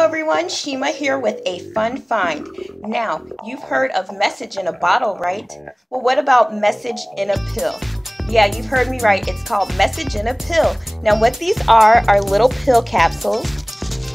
everyone, Shima here with a fun find. Now, you've heard of message in a bottle, right? Well, what about message in a pill? Yeah, you've heard me right. It's called message in a pill. Now, what these are are little pill capsules,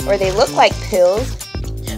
or they look like pills,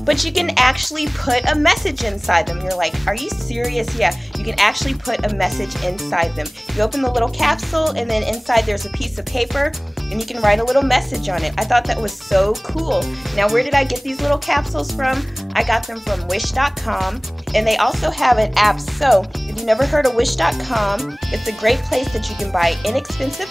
but you can actually put a message inside them. You're like, are you serious? Yeah, can actually put a message inside them. You open the little capsule, and then inside there's a piece of paper, and you can write a little message on it. I thought that was so cool. Now, where did I get these little capsules from? I got them from Wish.com, and they also have an app. So, if you've never heard of Wish.com, it's a great place that you can buy inexpensive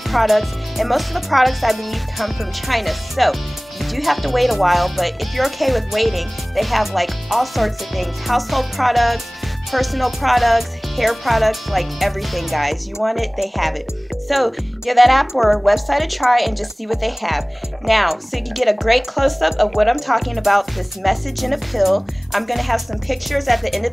products, and most of the products I believe come from China. So, you do have to wait a while, but if you're okay with waiting, they have like all sorts of things household products, personal products, hair products, like everything, guys. You want it, they have it. So give that app or website a try and just see what they have. Now, so you can get a great close up of what I'm talking about, this message in a pill, I'm going to have some pictures at the end of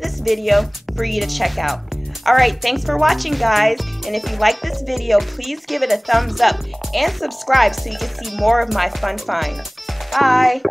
this video for you to check out. Alright, thanks for watching guys, and if you like this video, please give it a thumbs up and subscribe so you can see more of my fun finds. Bye!